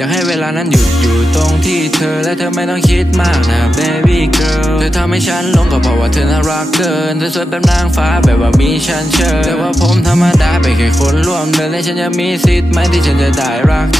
อยากให้เวลานั้นหยุดอยู่ตรงที่เธอและเธอไม่ต้องคิดมากนะ baby girl เธอทำให้ฉันหลงก็เพราะว่าเธอน่ารักเกินเธอสวยแบบนางฟ้าแบบว่ามีฉันเชิญแต่ว่าผมธรรมดาเป็นแค่คนร่วมเดินและฉันจะมีสิทธิ์ไหมที่ฉันจะได้รักเธ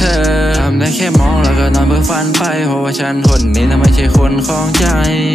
ำได้แค่มองแล้วก็นอนเพื่อฝันไปเพราะว่าฉันคนนี้น่ะไม่ใช่คนของใจ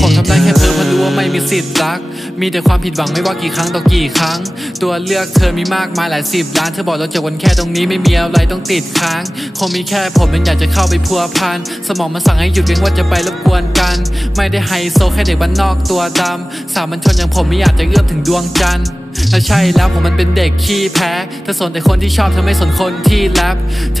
ผมทำได้แค่เธอเพราะรู้ว่าไม่มีสิทธิ์รัก มีแต่ความผิดหวังไม่ว่ากี่ครั้งต่อกี่ครั้ง ตัวเลือกเธอมีมากมายหลายสิบล้านเธอบอกเราจบกันแค่ตรงนี้ไม่มีอะไรต้องติดค้าง คงมีแค่ผมยังอยากจะเข้าไปพัวพันสมองมันสั่งให้หยุดเพียงว่าจะไปรบกวนกัน ไม่ได้ไฮโซแค่เด็กบ้านนอกตัวดำสามัญชนอย่างผมไม่อยากจะเอื้อมถึงดวงจันทร์ และใช่แล้วผมมันเป็นเด็กขี้แพ้เธอสนแต่คนที่ชอบเธอไม่สนคนที่แรปเธ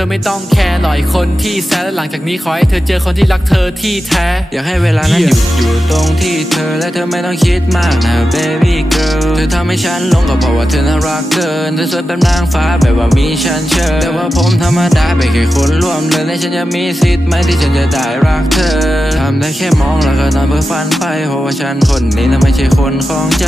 อไม่ต้องแคร์หล่อยคนที่แซะและหลังจากนี้ขอให้เธอเจอคนที่รักเธอที่แท้ อยากให้เวลานั้นหยุดอยู่ตรงที่เธอและเธอไม่ต้องคิดมากนะ baby girl เธอทำให้ฉันหลงก็เพราะว่าเธอน่ารักเกินเธอสวยแบบนางฟ้าแบบว่ามีฉันเชิญแต่ว่าผมธรรมดาเป็นแค่คนร่วมเดินและฉันจะมีสิทธิ์ไหมที่ฉันจะได้รักเธอทำได้ แค่มองแล้วก็นอนเพื่อฝันไปเพราะว่าฉันคนนี้น่ะไม่ใช่คนของใจ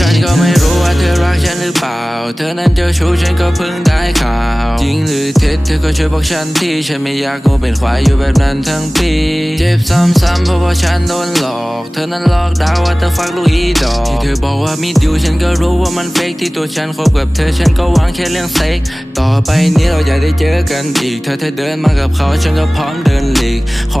ฉันก็ไม่รู้ว่าเธอรักฉันหรือเปล่า เธอนั้นเจ้าชู้ฉันก็เพิ่งได้ข่าว จริงหรือเท็จเธอก็ช่วยบอกฉันที่ฉันไม่อยากโง่เป็นควายอยู่แบบนั้นทั้งปี เจ็บซ้ำๆเพราะว่าฉันโดนหลอกเธอนั้นหลอกดาวว่าเธอฟักลูกอีดอกที่เธอบอกว่ามิดอยู่ฉันก็รู้ว่ามันเฟกที่ตัวฉันคบกับเธอฉันก็หวังแค่เรื่องเซ็กต่อไปนี้เราอยากได้เจอกันอีกเธอเธอเดินมากับเขาฉันก็พร้อมเดินหลีกขอ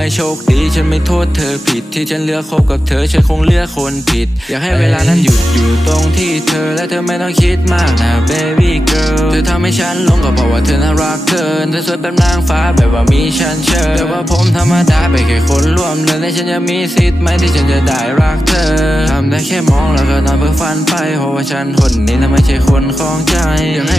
ให้โชคดีฉันไม่โทษเธอผิด ที่ฉันเลือกคบกับเธอฉันคงเลือกคนผิด อยากให้เวลานั้นหยุดอยู่ตรงที่เธอและเธอไม่ต้องคิดมากนะ baby girl เธอทำให้ฉันลงก็เพราะว่าเธอน่ารักเกินเธอสวยแบบนางฟ้าแบบว่ามีฉันเชิญแต่ว่าผมธรรมดาเป็นแค่คนร่วมเดินและฉันจะมีสิทธิ์ไหมที่ฉันจะได้รักเธอทำได้แค่มองแล้วก็นอนเพื่อฝันไปเพราะว่าฉันคนนี้นะไม่ใช่คนของใจอยากให้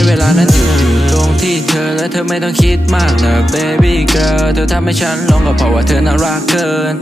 เวลานั้นหยุดอยู่ตรงที่เธอและเธอไม่ต้องคิดมากนะ baby girl เธอทำให้ฉันหลงก็เพราะว่าเธอน่ารักเกิน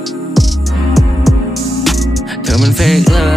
เธอมันเฟกเลย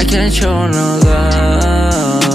I can't show no love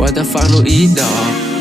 What the fuck ลูอีดอก